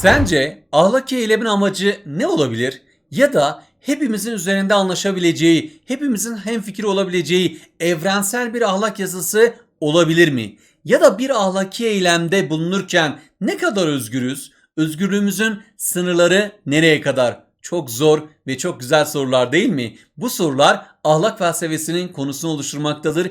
Sence ahlaki eylemin amacı ne olabilir? Ya da hepimizin üzerinde anlaşabileceği, hepimizin hemfikir olabileceği evrensel bir ahlak yasası olabilir mi? Ya da bir ahlaki eylemde bulunurken ne kadar özgürüz? Özgürlüğümüzün sınırları nereye kadar? Çok zor ve çok güzel sorular değil mi? Bu sorular ahlak felsefesinin konusunu oluşturmaktadır.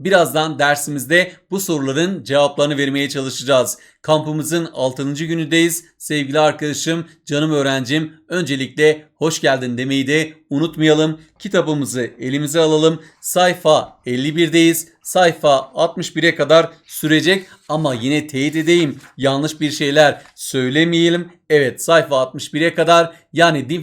Birazdan dersimizde bu soruların cevaplarını vermeye çalışacağız. Kampımızın 6. günündeyiz. Sevgili arkadaşım, canım öğrencim, öncelikle hoş geldin demeyi de unutmayalım. Kitabımızı elimize alalım. Sayfa 51'deyiz. Sayfa 61'e kadar sürecek ama yine teyit edeyim. Yanlış bir şeyler söylemeyelim. Evet sayfa 61'e kadar yani din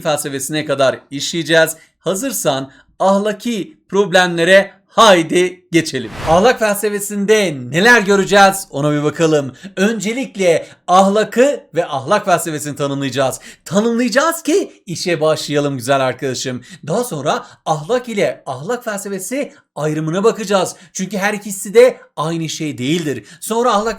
felsefesine kadar işleyeceğiz. Hazırsan ahlaki problemlere haydi geçelim. Ahlak felsefesinde neler göreceğiz ona bir bakalım. Öncelikle ahlakı ve ahlak felsefesini tanımlayacağız. Tanımlayacağız ki işe başlayalım güzel arkadaşım. Daha sonra ahlak ile ahlak felsefesi ayrımına bakacağız. Çünkü her ikisi de aynı şey değildir. Sonra ahlak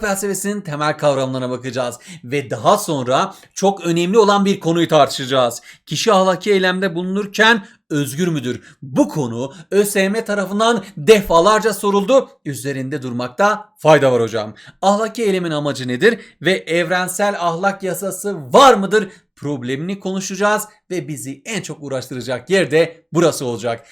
felsefesinin temel kavramlarına bakacağız. Ve daha sonra çok önemli olan bir konuyu tartışacağız. Kişi ahlaki eylemde bulunurken özgür müdür? Bu konu ÖSYM tarafından defalarca soruldu. Üzerinde durmakta fayda var hocam. Ahlaki eylemin amacı nedir ve evrensel ahlak yasası var mıdır? Problemini konuşacağız ve bizi en çok uğraştıracak yer de burası olacak.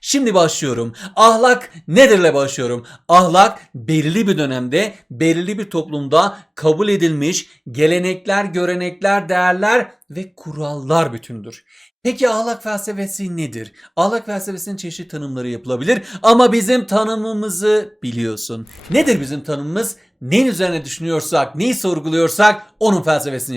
Şimdi başlıyorum. Ahlak nedirle başlıyorum? Ahlak belirli bir dönemde, belirli bir toplumda kabul edilmiş gelenekler, görenekler, değerler ve kurallar bütündür. Peki ahlak felsefesi nedir? Ahlak felsefesinin çeşitli tanımları yapılabilir ama bizim tanımımızı biliyorsun. Nedir bizim tanımımız? Neyin üzerine düşünüyorsak, neyi sorguluyorsak onun felsefesini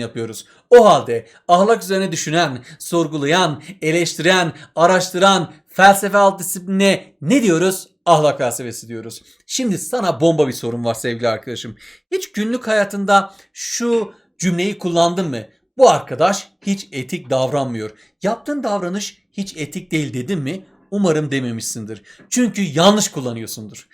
yapıyoruz. O halde ahlak üzerine düşünen, sorgulayan, eleştiren, araştıran felsefe alt disipline ne diyoruz? Ahlak felsefesi diyoruz. Şimdi sana bomba bir sorun var sevgili arkadaşım. Hiç günlük hayatında şu cümleyi kullandın mı? Bu arkadaş hiç etik davranmıyor. Yaptığın davranış hiç etik değil dedin mi? Umarım dememişsindir. Çünkü yanlış kullanıyorsundur.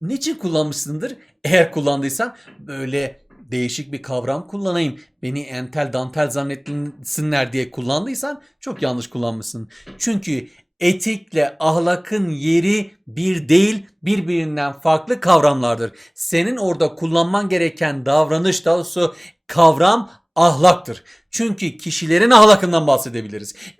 Niçin kullanmışsındır? Eğer kullandıysan böyle değişik bir kavram kullanayım. Beni entel dantel zannetsinler diye kullandıysan çok yanlış kullanmışsın. Çünkü etikle ahlakın yeri bir değil birbirinden farklı kavramlardır. Senin orada kullanman gereken davranış daha doğrusu kavram ahlaktır. Çünkü kişilerin ahlakından bahsedebiliriz.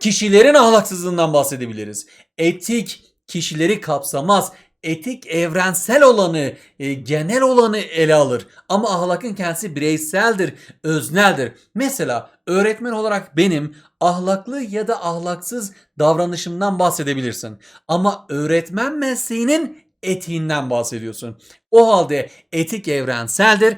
Kişilerin ahlaksızlığından bahsedebiliriz. Etik kişileri kapsamaz. Etik evrensel olanı, e, genel olanı ele alır. Ama ahlakın kendisi bireyseldir, özneldir. Mesela öğretmen olarak benim ahlaklı ya da ahlaksız davranışımdan bahsedebilirsin. Ama öğretmen mesleğinin etiğinden bahsediyorsun. O halde etik evrenseldir,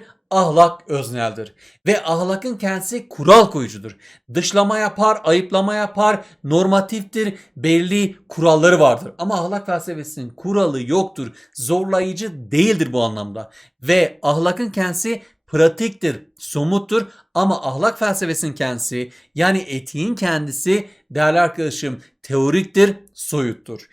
ahlak özneldir. Ve ahlakın kendisi kural koyucudur. Dışlama yapar, ayıplama yapar, normatiftir, belli kuralları vardır. Ama ahlak felsefesinin kuralı yoktur, zorlayıcı değildir bu anlamda. Ve ahlakın kendisi pratiktir, somuttur ama ahlak felsefesinin kendisi yani etiğin kendisi değerli arkadaşım teoriktir, soyuttur.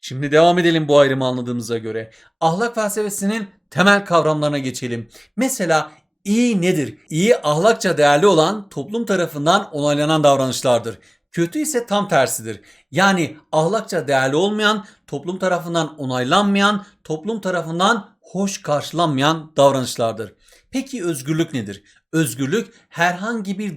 Şimdi devam edelim bu ayrımı anladığımıza göre. Ahlak felsefesinin temel kavramlarına geçelim. Mesela iyi nedir? İyi ahlakça değerli olan toplum tarafından onaylanan davranışlardır. Kötü ise tam tersidir. Yani ahlakça değerli olmayan, toplum tarafından onaylanmayan, toplum tarafından hoş karşılanmayan davranışlardır. Peki özgürlük nedir? Özgürlük herhangi bir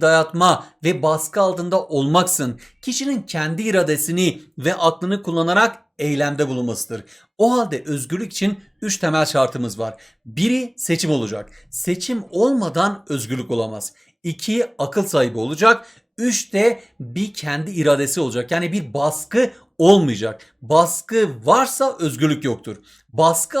dayatma ve baskı altında olmaksın kişinin kendi iradesini ve aklını kullanarak eylemde bulunmasıdır. O halde özgürlük için 3 temel şartımız var. Biri seçim olacak. Seçim olmadan özgürlük olamaz. İki akıl sahibi olacak. Üç de bir kendi iradesi olacak. Yani bir baskı olmayacak. Baskı varsa özgürlük yoktur. Baskı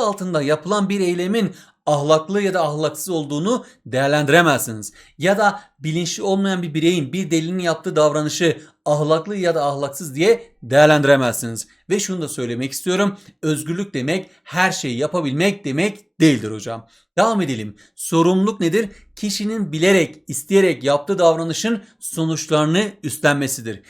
altında yapılan bir eylemin ahlaklı ya da ahlaksız olduğunu değerlendiremezsiniz. Ya da bilinçli olmayan bir bireyin bir delinin yaptığı davranışı ahlaklı ya da ahlaksız diye değerlendiremezsiniz. Ve şunu da söylemek istiyorum. Özgürlük demek her şeyi yapabilmek demek değildir hocam. Devam edelim. Sorumluluk nedir? Kişinin bilerek, isteyerek yaptığı davranışın sonuçlarını üstlenmesidir.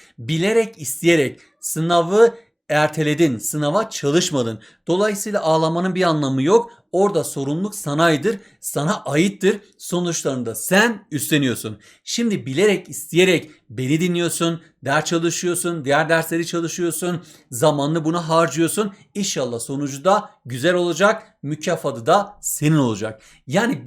Bilerek, isteyerek sınavı erteledin, sınava çalışmadın. Dolayısıyla ağlamanın bir anlamı yok. Orada sorumluluk sanaydır, sana aittir. Sonuçlarını da sen üstleniyorsun. Şimdi bilerek, isteyerek beni dinliyorsun, ders çalışıyorsun, diğer dersleri çalışıyorsun, zamanını buna harcıyorsun. İnşallah sonucu da güzel olacak, mükafatı da senin olacak. Yani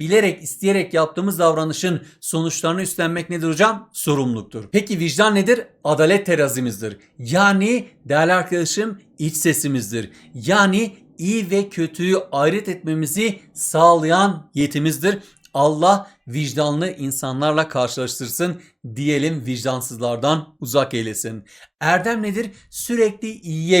bilerek, isteyerek yaptığımız davranışın sonuçlarını üstlenmek nedir hocam? Sorumluluktur. Peki vicdan nedir? Adalet terazimizdir. Yani değerli arkadaşım iç sesimizdir. Yani iyi ve kötüyü ayrıt etmemizi sağlayan yetimizdir. Allah vicdanlı insanlarla karşılaştırsın diyelim vicdansızlardan uzak eylesin. Erdem nedir? Sürekli iyiye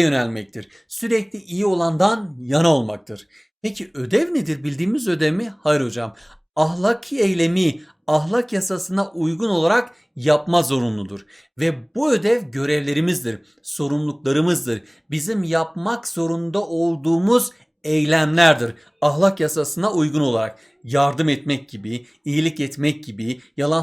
yönelmektir. Sürekli iyi olandan yana olmaktır. Peki ödev nedir? Bildiğimiz ödev mi? Hayır hocam. Ahlaki eylemi ahlak yasasına uygun olarak yapma zorunludur. Ve bu ödev görevlerimizdir, sorumluluklarımızdır. Bizim yapmak zorunda olduğumuz eylemlerdir. Ahlak yasasına uygun olarak yardım etmek gibi, iyilik etmek gibi, yalan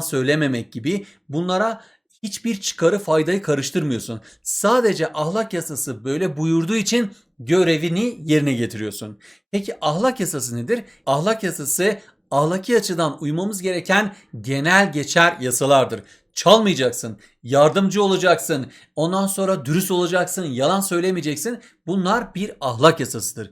söylememek gibi bunlara hiçbir çıkarı faydayı karıştırmıyorsun. Sadece ahlak yasası böyle buyurduğu için görevini yerine getiriyorsun. Peki ahlak yasası nedir? Ahlak yasası ahlaki açıdan uymamız gereken genel geçer yasalardır. Çalmayacaksın, yardımcı olacaksın, ondan sonra dürüst olacaksın, yalan söylemeyeceksin. Bunlar bir ahlak yasasıdır.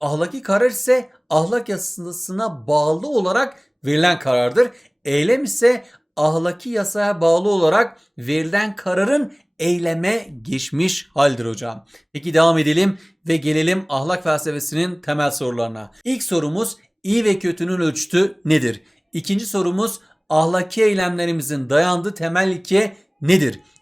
Ahlaki karar ise ahlak yasasına bağlı olarak verilen karardır. Eylem ise ahlaki yasaya bağlı olarak verilen kararın eyleme geçmiş haldir hocam. Peki devam edelim ve gelelim ahlak felsefesinin temel sorularına. İlk sorumuz iyi ve kötünün ölçütü nedir? İkinci sorumuz ahlaki eylemlerimizin dayandığı temel ilke nedir?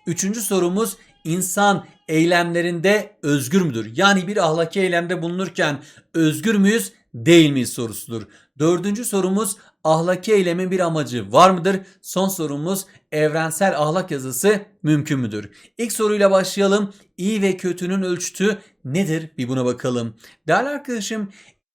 Üçüncü sorumuz insan eylemlerinde özgür müdür? Yani bir ahlaki eylemde bulunurken özgür müyüz değil miyiz sorusudur. Dördüncü sorumuz ahlaki eylemin bir amacı var mıdır? Son sorumuz evrensel ahlak yazısı mümkün müdür? İlk soruyla başlayalım. İyi ve kötünün ölçütü nedir? Bir buna bakalım. Değerli arkadaşım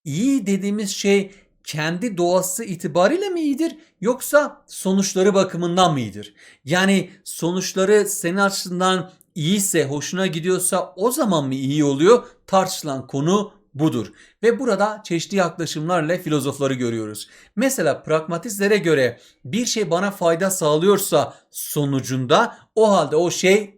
iyi dediğimiz şey kendi doğası itibariyle mi iyidir yoksa sonuçları bakımından mı iyidir? Yani sonuçları senin açısından iyiyse, hoşuna gidiyorsa o zaman mı iyi oluyor? Tartışılan konu budur. Ve burada çeşitli yaklaşımlarla filozofları görüyoruz. Mesela pragmatistlere göre bir şey bana fayda sağlıyorsa sonucunda o halde o şey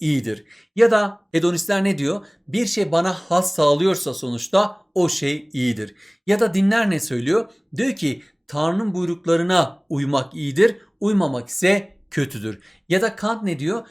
iyidir. Ya da hedonistler ne diyor? Bir şey bana haz sağlıyorsa sonuçta o şey iyidir. Ya da dinler ne söylüyor? Diyor ki Tanrı'nın buyruklarına uymak iyidir, uymamak ise kötüdür. Ya da Kant ne diyor?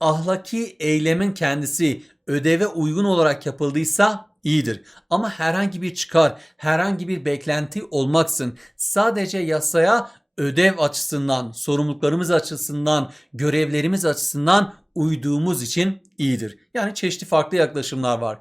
Ahlaki eylemin kendisi ödeve uygun olarak yapıldıysa iyidir. Ama herhangi bir çıkar, herhangi bir beklenti olmaksın sadece yasaya ödev açısından, sorumluluklarımız açısından, görevlerimiz açısından uyduğumuz için iyidir. Yani çeşitli farklı yaklaşımlar var.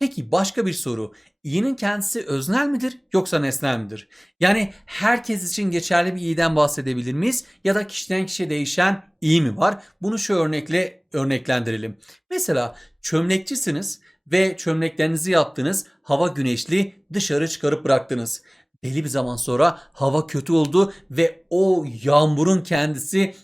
Peki başka bir soru. İyinin kendisi öznel midir yoksa nesnel midir? Yani herkes için geçerli bir iyiden bahsedebilir miyiz? Ya da kişiden kişiye değişen iyi mi var? Bunu şu örnekle örneklendirelim. Mesela çömlekçisiniz ve çömleklerinizi yaptınız. Hava güneşli dışarı çıkarıp bıraktınız. Belli bir zaman sonra hava kötü oldu ve o yağmurun kendisi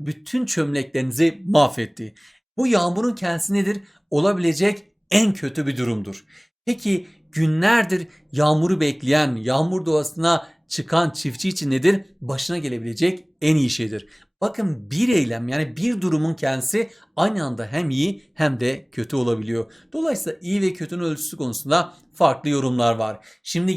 bütün çömleklerinizi mahvetti. Bu yağmurun kendisi nedir? Olabilecek en kötü bir durumdur. Peki günlerdir yağmuru bekleyen, yağmur doğasına çıkan çiftçi için nedir? Başına gelebilecek en iyi şeydir. Bakın bir eylem yani bir durumun kendisi aynı anda hem iyi hem de kötü olabiliyor. Dolayısıyla iyi ve kötünün ölçüsü konusunda farklı yorumlar var. Şimdi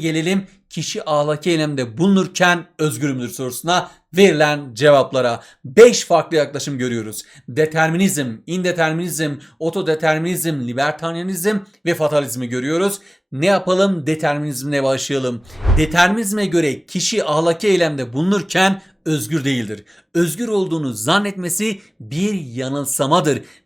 gelelim kişi ahlaki eylemde bulunurken özgür müdür sorusuna verilen cevaplara. 5 farklı yaklaşım görüyoruz. Determinizm, indeterminizm, otodeterminizm, libertarianizm ve fatalizmi görüyoruz. Ne yapalım? Determinizmle başlayalım. Determinizme göre kişi ahlaki eylemde bulunurken özgür değildir. Özgür olduğunu zannetmesi bir yanılsamadır.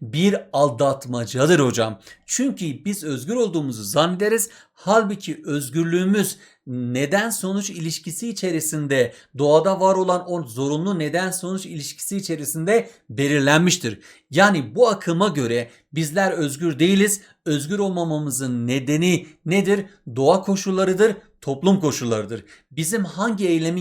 Bir aldatmacadır hocam. Çünkü biz özgür olduğumuzu zannederiz. Halbuki özgürlüğümüz neden sonuç ilişkisi içerisinde doğada var olan o zorunlu neden sonuç ilişkisi içerisinde belirlenmiştir. Yani bu akıma göre bizler özgür değiliz. Özgür olmamamızın nedeni nedir? Doğa koşullarıdır, toplum koşullarıdır. Bizim hangi eylemi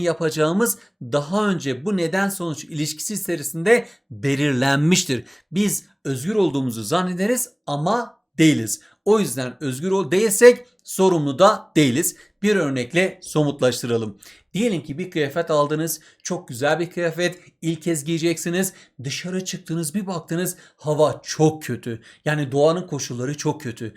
yapacağımız daha önce bu neden sonuç ilişkisi içerisinde belirlenmiştir. Biz özgür olduğumuzu zannederiz ama değiliz. O yüzden özgür ol değilsek sorumlu da değiliz. Bir örnekle somutlaştıralım. Diyelim ki bir kıyafet aldınız. Çok güzel bir kıyafet. İlk kez giyeceksiniz. Dışarı çıktınız bir baktınız hava çok kötü. Yani doğanın koşulları çok kötü.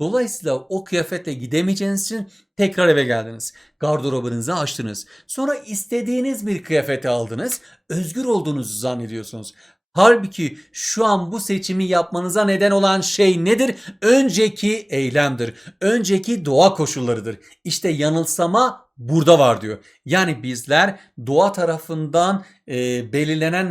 Dolayısıyla o kıyafetle gidemeyeceğiniz için tekrar eve geldiniz. Gardırobunuzu açtınız. Sonra istediğiniz bir kıyafeti aldınız. Özgür olduğunuzu zannediyorsunuz. Halbuki şu an bu seçimi yapmanıza neden olan şey nedir? Önceki eylemdir. Önceki doğa koşullarıdır. İşte yanılsama burada var diyor. Yani bizler doğa tarafından e, belirlenen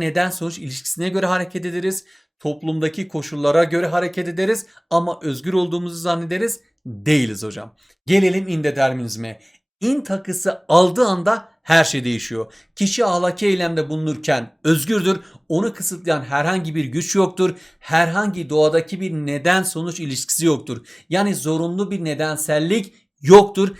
neden sonuç ilişkisine göre hareket ederiz. Toplumdaki koşullara göre hareket ederiz ama özgür olduğumuzu zannederiz. Değiliz hocam. Gelelim indeterminizme. İn takısı aldığı anda her şey değişiyor. Kişi ahlaki eylemde bulunurken özgürdür. Onu kısıtlayan herhangi bir güç yoktur. Herhangi doğadaki bir neden sonuç ilişkisi yoktur. Yani zorunlu bir nedensellik yoktur.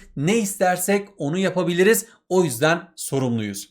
Ne istersek onu yapabiliriz. O yüzden sorumluyuz.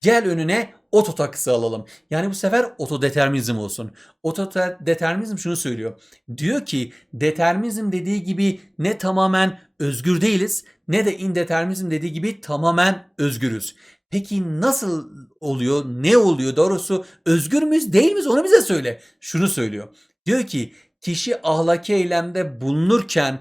Gel önüne oto takısı alalım. Yani bu sefer otodeterminizm olsun. Otodeterminizm şunu söylüyor. Diyor ki determinizm dediği gibi ne tamamen özgür değiliz ne de indeterminizm dediği gibi tamamen özgürüz. Peki nasıl oluyor? Ne oluyor? Doğrusu özgür müyüz değil miyiz? Onu bize söyle. Şunu söylüyor. Diyor ki kişi ahlaki eylemde bulunurken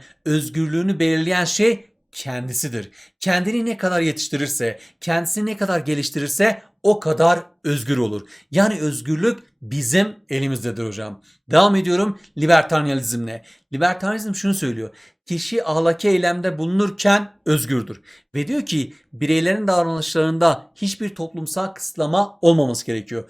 özgürlüğünü belirleyen şey kendisidir. Kendini ne kadar yetiştirirse, kendisini ne kadar geliştirirse o kadar özgür olur. Yani özgürlük bizim elimizdedir hocam. Devam ediyorum libertarianizmle. Libertarianizm şunu söylüyor. Kişi ahlaki eylemde bulunurken özgürdür. Ve diyor ki bireylerin davranışlarında hiçbir toplumsal kısıtlama olmaması gerekiyor.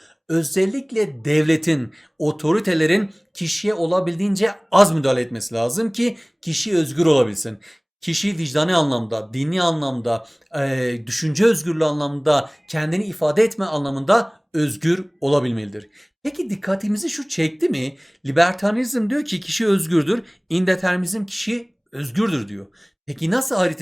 Özellikle devletin, otoritelerin kişiye olabildiğince az müdahale etmesi lazım ki kişi özgür olabilsin kişi vicdani anlamda, dini anlamda, e, düşünce özgürlüğü anlamda, kendini ifade etme anlamında özgür olabilmelidir. Peki dikkatimizi şu çekti mi? Libertarianizm diyor ki kişi özgürdür, indeterminizm kişi özgürdür diyor. Peki nasıl ayırt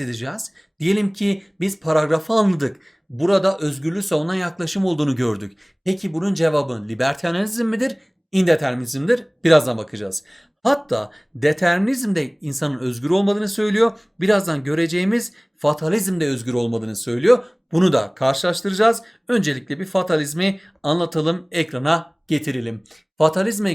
edeceğiz? Diyelim ki biz paragrafı anladık. Burada özgürlüğü savunan yaklaşım olduğunu gördük. Peki bunun cevabı libertarianizm midir? indeterminizmdir. Birazdan bakacağız. Hatta determinizm de insanın özgür olmadığını söylüyor. Birazdan göreceğimiz fatalizm de özgür olmadığını söylüyor. Bunu da karşılaştıracağız. Öncelikle bir fatalizmi anlatalım, ekrana getirelim. Fatalizme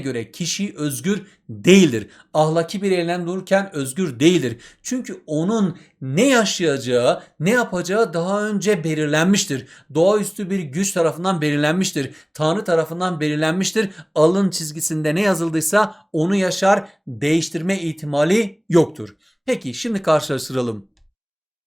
göre kişi özgür değildir. Ahlaki bir eylem dururken özgür değildir. Çünkü onun ne yaşayacağı, ne yapacağı daha önce belirlenmiştir. Doğaüstü bir güç tarafından belirlenmiştir. Tanrı tarafından belirlenmiştir. Alın çizgisinde ne yazıldıysa onu yaşar, değiştirme ihtimali yoktur. Peki şimdi karşılaştıralım.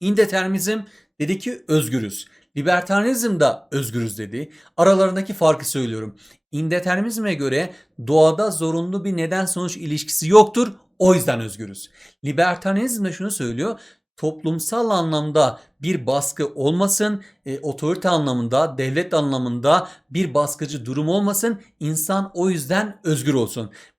İndeterminizm dedi ki özgürüz. Libertarianizm da özgürüz dedi. Aralarındaki farkı söylüyorum. İndeterminizme göre doğada zorunlu bir neden sonuç ilişkisi yoktur. O yüzden özgürüz. Libertarianizm de şunu söylüyor toplumsal anlamda bir baskı olmasın, e, otorite anlamında, devlet anlamında bir baskıcı durum olmasın. İnsan o yüzden özgür olsun.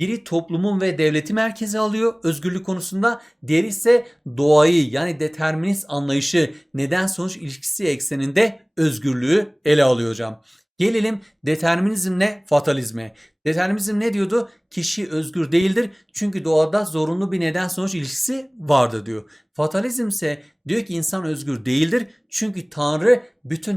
Biri toplumun ve devleti merkeze alıyor özgürlük konusunda. Diğeri ise doğayı yani determinist anlayışı neden sonuç ilişkisi ekseninde özgürlüğü ele alıyor hocam. Gelelim determinizmle fatalizme. Determinizm ne diyordu? Kişi özgür değildir çünkü doğada zorunlu bir neden sonuç ilişkisi vardır diyor. Fatalizm ise diyor ki insan özgür değildir çünkü Tanrı bütün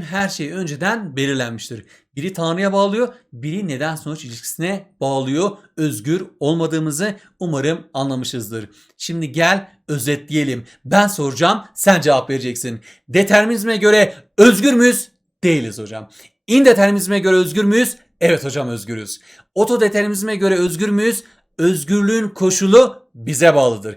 her şeyi önceden belirlenmiştir. Biri Tanrı'ya bağlıyor, biri neden sonuç ilişkisine bağlıyor. Özgür olmadığımızı umarım anlamışızdır. Şimdi gel özetleyelim. Ben soracağım, sen cevap vereceksin. Determinizme göre özgür müyüz? Değiliz hocam. İndeterminizme göre özgür müyüz? Evet hocam özgürüz. Otodeterminizme göre özgür müyüz? Özgürlüğün koşulu bize bağlıdır.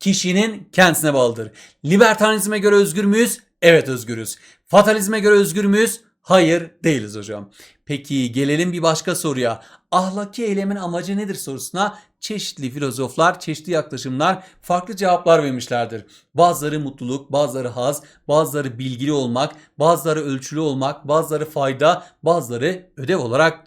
Kişinin kendisine bağlıdır. Libertarizme göre özgür müyüz? Evet özgürüz. Fatalizme göre özgür müyüz? Hayır değiliz hocam. Peki gelelim bir başka soruya. Ahlaki eylemin amacı nedir sorusuna çeşitli filozoflar, çeşitli yaklaşımlar farklı cevaplar vermişlerdir. Bazıları mutluluk, bazıları haz, bazıları bilgili olmak, bazıları ölçülü olmak, bazıları fayda, bazıları ödev olarak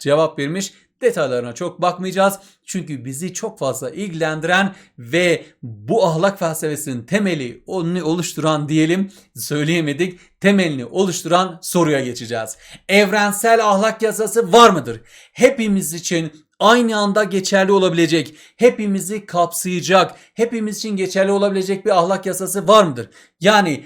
cevap vermiş. Detaylarına çok bakmayacağız. Çünkü bizi çok fazla ilgilendiren ve bu ahlak felsefesinin temeli onu oluşturan diyelim söyleyemedik. temelini oluşturan soruya geçeceğiz. Evrensel ahlak yasası var mıdır? Hepimiz için aynı anda geçerli olabilecek, hepimizi kapsayacak, hepimiz için geçerli olabilecek bir ahlak yasası var mıdır? Yani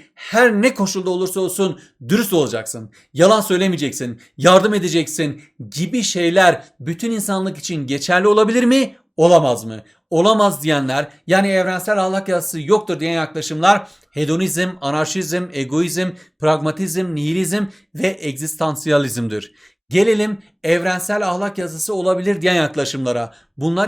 her ne koşulda olursa olsun dürüst olacaksın, yalan söylemeyeceksin, yardım edeceksin gibi şeyler bütün insanlık için geçerli olabilir mi? Olamaz mı? Olamaz diyenler yani evrensel ahlak yasası yoktur diyen yaklaşımlar hedonizm, anarşizm, egoizm, pragmatizm, nihilizm ve egzistansiyalizmdir. Gelelim evrensel ahlak yazısı olabilir diyen yaklaşımlara. Bunlar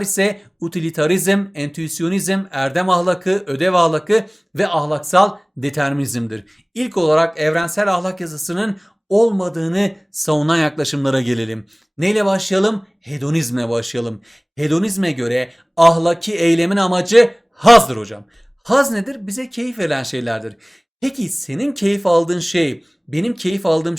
ise utilitarizm, entüisyonizm, erdem ahlakı, ödev ahlakı ve ahlaksal determinizmdir. İlk olarak evrensel ahlak yazısının olmadığını savunan yaklaşımlara gelelim. Neyle başlayalım? Hedonizmle başlayalım. Hedonizme göre ahlaki eylemin amacı hazdır hocam. Haz nedir? Bize keyif veren şeylerdir. Peki senin keyif aldığın şey, benim keyif aldığım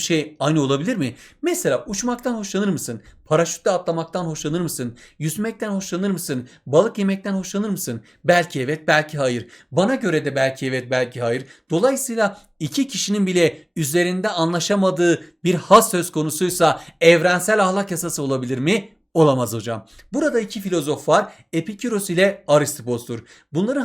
şey aynı olabilir mi? Mesela uçmaktan hoşlanır mısın? Paraşütle atlamaktan hoşlanır mısın? Yüzmekten hoşlanır mısın? Balık yemekten hoşlanır mısın? Belki evet, belki hayır. Bana göre de belki evet, belki hayır. Dolayısıyla iki kişinin bile üzerinde anlaşamadığı bir haz söz konusuysa evrensel ahlak yasası olabilir mi? Olamaz hocam. Burada iki filozof var. Epikuros ile Aristipos'tur. Bunların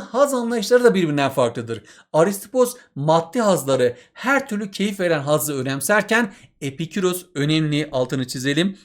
haz anlayışları da birbirinden farklıdır. Aristipos maddi hazları, her türlü keyif veren hazzı önemserken Epikuros önemli altını çizelim.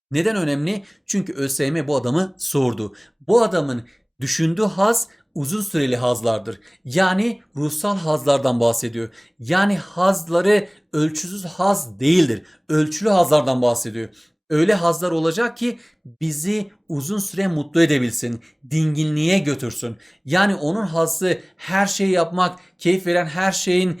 Neden önemli? Çünkü ÖSYM bu adamı sordu. Bu adamın düşündüğü haz uzun süreli hazlardır. Yani ruhsal hazlardan bahsediyor. Yani hazları ölçüsüz haz değildir. Ölçülü hazlardan bahsediyor öyle hazlar olacak ki bizi uzun süre mutlu edebilsin, dinginliğe götürsün. Yani onun hazzı her şeyi yapmak, keyif veren her şeyin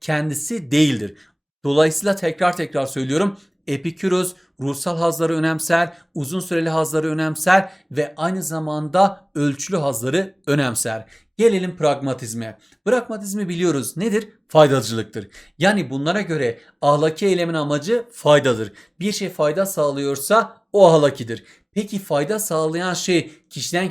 kendisi değildir. Dolayısıyla tekrar tekrar söylüyorum. Epikuros ruhsal hazları önemser, uzun süreli hazları önemser ve aynı zamanda ölçülü hazları önemser. Gelelim pragmatizme. Pragmatizmi biliyoruz. Nedir? Faydalıcılıktır. Yani bunlara göre ahlaki eylemin amacı faydadır. Bir şey fayda sağlıyorsa o ahlakidir. Peki fayda sağlayan şey kişiden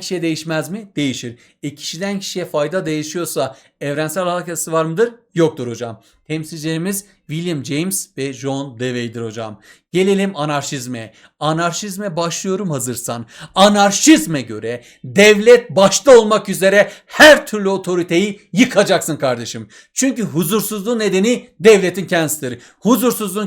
kişiye değişmez mi? Değişir. E kişiden kişiye fayda değişiyorsa evrensel ahlak yasası var mıdır? Yoktur hocam. Temsilcilerimiz William James ve John Dewey'dir hocam. Gelelim anarşizme. Anarşizme başlıyorum hazırsan. Anarşizme göre devlet başta olmak üzere her türlü otoriteyi yıkacaksın kardeşim. Çünkü huzursuzluğun nedeni devletin kendisidir. Huzursuzluğun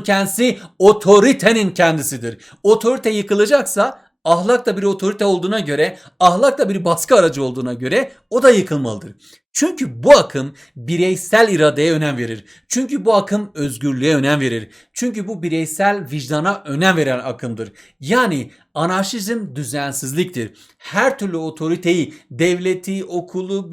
kendisi otoritenin kendisidir. Otorite yıkılacaksa ahlak da bir otorite olduğuna göre, ahlak da bir baskı aracı olduğuna göre o da yıkılmalıdır. Çünkü bu akım bireysel iradeye önem verir. Çünkü bu akım özgürlüğe önem verir. Çünkü bu bireysel vicdana önem veren akımdır. Yani anarşizm düzensizliktir. Her türlü otoriteyi, devleti, okulu,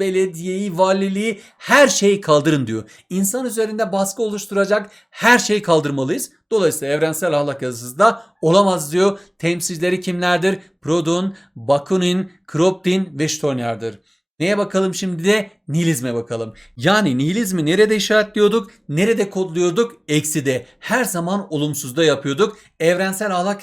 belediyeyi, valiliği her şeyi kaldırın diyor. İnsan üzerinde baskı oluşturacak her şeyi kaldırmalıyız. Dolayısıyla evrensel ahlak yazısı da olamaz diyor. Temsilcileri kimlerdir? Proudhon, Bakunin, Kropotkin ve Stoneyar'dır. Neye bakalım şimdi de nihilizme bakalım. Yani nihilizmi nerede işaretliyorduk? Nerede kodluyorduk? Ekside. Her zaman olumsuzda yapıyorduk. Evrensel ahlak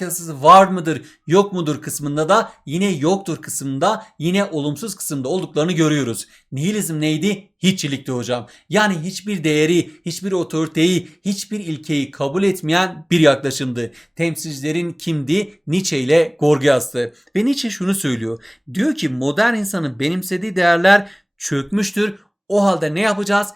yasası var mıdır? Yok mudur kısmında da yine yoktur kısmında yine olumsuz kısımda olduklarını görüyoruz. Nihilizm neydi? Hiççilikti hocam. Yani hiçbir değeri, hiçbir otoriteyi, hiçbir ilkeyi kabul etmeyen bir yaklaşımdı. Temsilcilerin kimdi? Nietzsche ile Gorgias'tı. Ve Nietzsche şunu söylüyor. Diyor ki modern insanın benimsediği değerler çökmüştür. O halde ne yapacağız?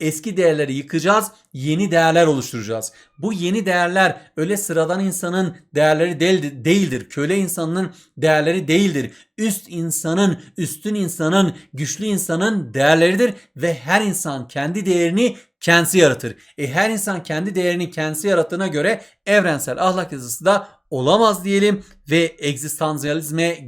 Eski değerleri yıkacağız, yeni değerler oluşturacağız. Bu yeni değerler öyle sıradan insanın değerleri değildir. Köle insanının değerleri değildir. Üst insanın, üstün insanın, güçlü insanın değerleridir ve her insan kendi değerini kendisi yaratır. E her insan kendi değerini kendisi yarattığına göre evrensel ahlak yazısı da olamaz diyelim ve egzistansiyalizme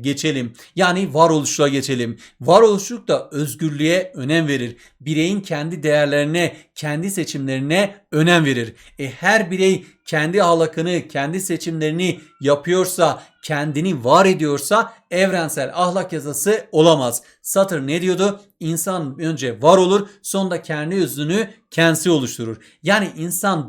geçelim. Yani varoluşluğa geçelim. Varoluşluk da özgürlüğe önem verir. Bireyin kendi değerlerine, kendi seçimlerine önem verir. E her birey kendi ahlakını, kendi seçimlerini yapıyorsa, kendini var ediyorsa evrensel ahlak yazısı olamaz. Satır ne diyordu? İnsan önce var olur, sonra kendi özünü kendisi oluşturur. Yani insan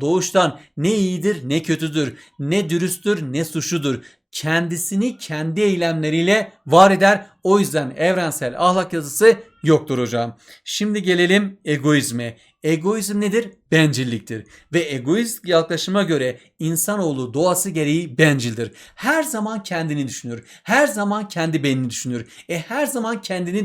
doğuştan ne iyidir ne kötüdür, ne dürüsttür ne suçludur. Kendisini kendi eylemleriyle var eder. O yüzden evrensel ahlak yazısı yoktur hocam. Şimdi gelelim egoizme. Egoizm nedir? Bencilliktir. Ve egoist yaklaşıma göre insanoğlu doğası gereği bencildir. Her zaman kendini düşünür. Her zaman kendi benini düşünür. E her zaman kendini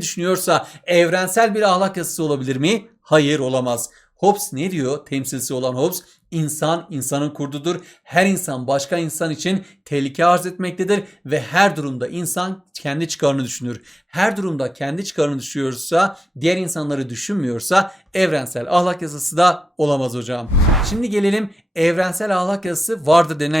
düşünüyorsa evrensel bir ahlak yazısı olabilir mi? Hayır olamaz. Hobbes ne diyor? Temsilcisi olan Hobbes, insan insanın kurdudur. Her insan başka insan için tehlike arz etmektedir ve her durumda insan kendi çıkarını düşünür. Her durumda kendi çıkarını düşünüyorsa, diğer insanları düşünmüyorsa evrensel ahlak yasası da olamaz hocam. Şimdi gelelim evrensel ahlak yasası vardır denen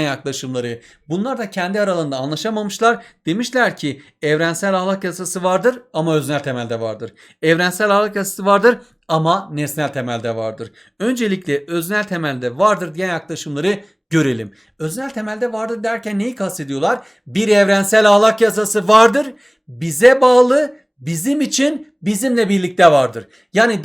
yaklaşımları. Bunlar da kendi aralarında anlaşamamışlar. Demişler ki evrensel ahlak yasası vardır ama öznel temelde vardır. Evrensel ahlak yasası vardır ama nesnel temelde vardır. Öncelikle öznel temelde vardır diye yaklaşımları görelim. Öznel temelde vardır derken neyi kastediyorlar? Bir evrensel ahlak yasası vardır. Bize bağlı, bizim için bizimle birlikte vardır. Yani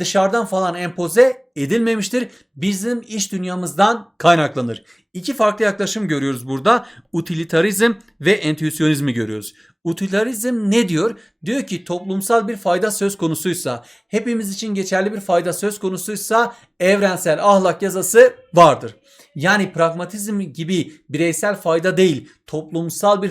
dışarıdan falan empoze edilmemiştir. Bizim iş dünyamızdan kaynaklanır. İki farklı yaklaşım görüyoruz burada. Utilitarizm ve entüisyonizmi görüyoruz. Utilitarizm ne diyor? Diyor ki toplumsal bir fayda söz konusuysa, hepimiz için geçerli bir fayda söz konusuysa evrensel ahlak yazısı vardır. Yani pragmatizm gibi bireysel fayda değil, toplumsal bir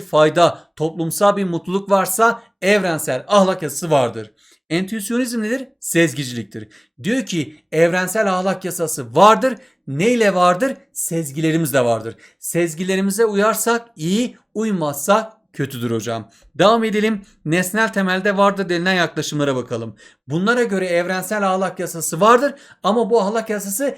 fayda, toplumsal bir mutluluk varsa evrensel ahlak yasası vardır. Entüisyonizm nedir? Sezgiciliktir. Diyor ki evrensel ahlak yasası vardır. Neyle vardır? Sezgilerimizle vardır. Sezgilerimize uyarsak iyi, uymazsak kötüdür hocam. Devam edelim. Nesnel temelde vardır denilen yaklaşımlara bakalım. Bunlara göre evrensel ahlak yasası vardır ama bu ahlak yasası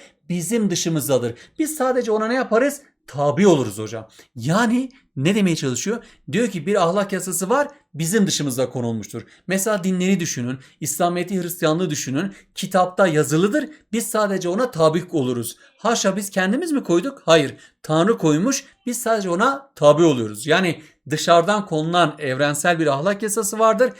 bizim dışımızdadır. Biz sadece ona ne yaparız? Tabi oluruz hocam. Yani ne demeye çalışıyor? Diyor ki bir ahlak yasası var bizim dışımızda konulmuştur. Mesela dinleri düşünün, İslamiyet'i Hristiyanlığı düşünün. Kitapta yazılıdır. Biz sadece ona tabi oluruz. Haşa biz kendimiz mi koyduk? Hayır. Tanrı koymuş. Biz sadece ona tabi oluyoruz. Yani dışarıdan konulan evrensel bir ahlak yasası vardır.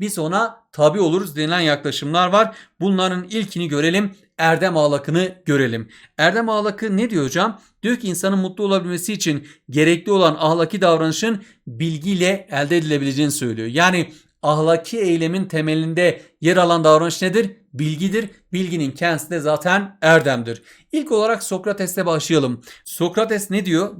Biz ona tabi oluruz denilen yaklaşımlar var. Bunların ilkini görelim. Erdem ahlakını görelim. Erdem ahlakı ne diyor hocam? Diyor ki insanın mutlu olabilmesi için gerekli olan ahlaki davranışın bilgiyle elde edilebileceğini söylüyor. Yani ahlaki eylemin temelinde yer alan davranış nedir? Bilgidir. Bilginin kendisi de zaten erdemdir. İlk olarak Sokrates'te başlayalım. Sokrates ne diyor?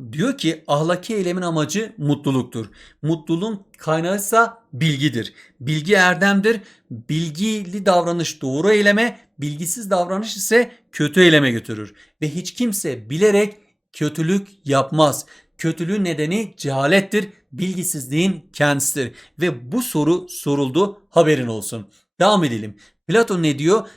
Diyor ki ahlaki eylemin amacı mutluluktur. Mutluluğun kaynağı ise bilgidir. Bilgi erdemdir. Bilgili davranış doğru eyleme, bilgisiz davranış ise kötü eyleme götürür. Ve hiç kimse bilerek kötülük yapmaz. Kötülüğün nedeni cehalettir, bilgisizliğin kendisidir. Ve bu soru soruldu haberin olsun. Devam edelim. Platon ne diyor?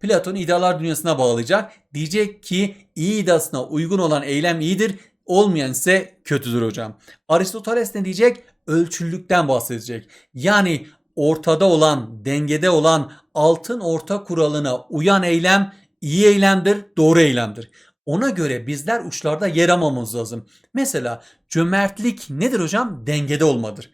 Platon idealar dünyasına bağlayacak. Diyecek ki iyi iddiasına uygun olan eylem iyidir, olmayan ise kötüdür hocam. Aristoteles ne diyecek? Ölçülükten bahsedecek. Yani ortada olan, dengede olan altın orta kuralına uyan eylem iyi eylemdir, doğru eylemdir. Ona göre bizler uçlarda yer almamız lazım. Mesela cömertlik nedir hocam? Dengede olmadır.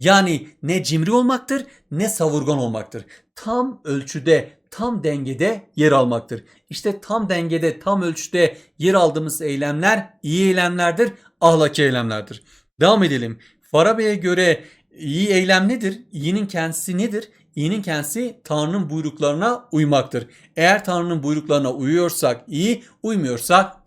Yani ne cimri olmaktır ne savurgan olmaktır. Tam ölçüde, tam dengede yer almaktır. İşte tam dengede, tam ölçüde yer aldığımız eylemler iyi eylemlerdir, ahlaki eylemlerdir. Devam edelim. Farabi'ye göre iyi eylem nedir? İyinin kendisi nedir? İyinin kendisi Tanrı'nın buyruklarına uymaktır. Eğer Tanrı'nın buyruklarına uyuyorsak iyi, uymuyorsak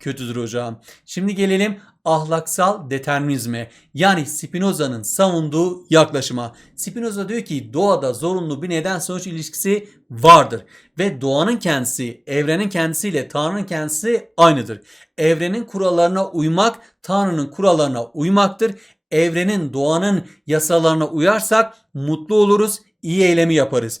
kötüdür hocam. Şimdi gelelim ahlaksal determinizme yani Spinoza'nın savunduğu yaklaşıma. Spinoza diyor ki doğada zorunlu bir neden sonuç ilişkisi vardır ve doğanın kendisi, evrenin kendisiyle Tanrı'nın kendisi aynıdır. Evrenin kurallarına uymak Tanrı'nın kurallarına uymaktır. Evrenin, doğanın yasalarına uyarsak mutlu oluruz, iyi eylemi yaparız.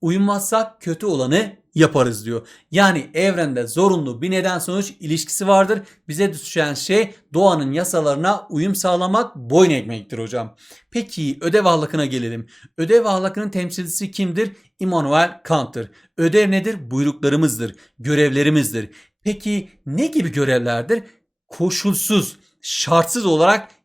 Uymazsak kötü olanı yaparız diyor. Yani evrende zorunlu bir neden sonuç ilişkisi vardır. Bize düşen şey doğanın yasalarına uyum sağlamak, boyun eğmektir hocam. Peki ödev ahlakına gelelim. Ödev ahlakının temsilcisi kimdir? Immanuel Kant'tır. Ödev nedir? Buyruklarımızdır, görevlerimizdir. Peki ne gibi görevlerdir? Koşulsuz, şartsız olarak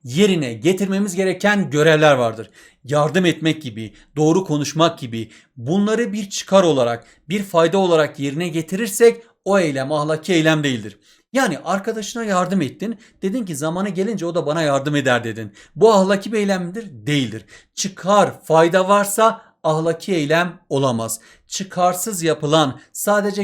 yerine getirmemiz gereken görevler vardır. Yardım etmek gibi, doğru konuşmak gibi bunları bir çıkar olarak, bir fayda olarak yerine getirirsek o eylem ahlaki eylem değildir. Yani arkadaşına yardım ettin. Dedin ki zamanı gelince o da bana yardım eder dedin. Bu ahlaki bir eylem midir? Değildir. Çıkar, fayda varsa ahlaki eylem olamaz. Çıkarsız yapılan, sadece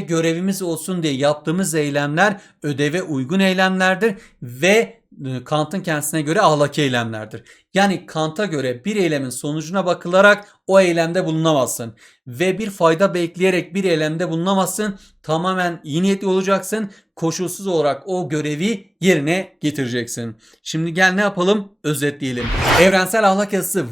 görevimiz olsun diye yaptığımız eylemler ödeve uygun eylemlerdir ve Kant'ın kendisine göre ahlaki eylemlerdir. Yani Kant'a göre bir eylemin sonucuna bakılarak o eylemde bulunamazsın. Ve bir fayda bekleyerek bir eylemde bulunamazsın. Tamamen iyi niyetli olacaksın. Koşulsuz olarak o görevi yerine getireceksin. Şimdi gel ne yapalım? Özetleyelim. Evrensel ahlak yasası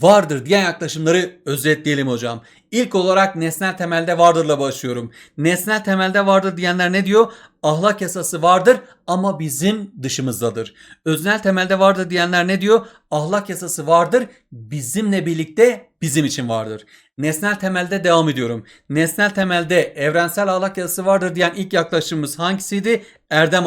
vardır diyen yaklaşımları özetleyelim hocam. İlk olarak nesnel temelde vardırla başlıyorum. Nesnel temelde vardır diyenler ne diyor? Ahlak yasası vardır ama bizim dışımızdadır. Öznel temelde vardır diyenler ne diyor? Ahlak yasası vardır bizimle birlikte bizim için vardır. Nesnel temelde devam ediyorum. Nesnel temelde evrensel ahlak yasası vardır diyen ilk yaklaşımımız hangisiydi? Erdem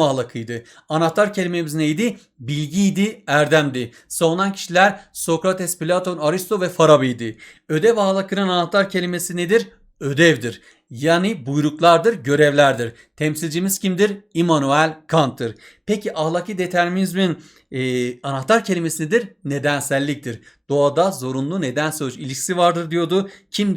ahlakıydı. Anahtar kelimemiz neydi? Bilgiydi, erdemdi. Savunan kişiler Sokrates, Platon, Aristo ve Farabi'ydi. Ödev ahlakının anahtar kelimesi nedir? Ödevdir. Yani buyruklardır, görevlerdir. Temsilcimiz kimdir? Immanuel Kant'tır. Peki ahlaki determinizmin e, anahtar kelimesi nedir? Nedenselliktir. Doğada zorunlu neden sonuç ilişkisi vardır diyordu. Kim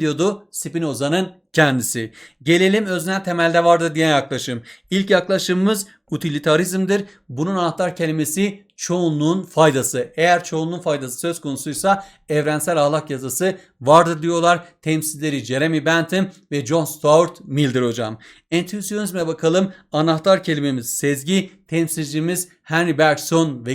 diyordu? Spinoza'nın kendisi. Gelelim öznel temelde vardır diye yaklaşım. İlk yaklaşımımız utilitarizmdir. Bunun anahtar kelimesi çoğunluğun faydası. Eğer çoğunluğun faydası söz konusuysa evrensel ahlak yazısı vardır diyorlar. Temsilcileri Jeremy Bentham ve John Stuart Mill'dir hocam. Entüzyonizme bakalım. Anahtar kelimemiz sezgi, temsilcimiz Henry Bergson ve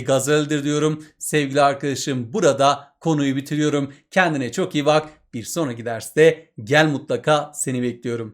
Gazel'dir diyorum. Sevgili arkadaşım burada konuyu bitiriyorum. Kendine çok iyi bak. Bir sonraki derste gel mutlaka seni bekliyorum.